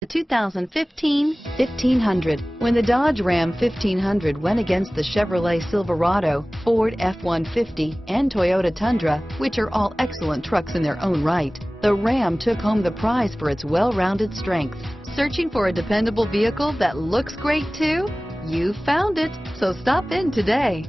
The 2015 1500. When the Dodge Ram 1500 went against the Chevrolet Silverado, Ford F-150, and Toyota Tundra, which are all excellent trucks in their own right, the Ram took home the prize for its well-rounded strengths. Searching for a dependable vehicle that looks great too? You found it, so stop in today.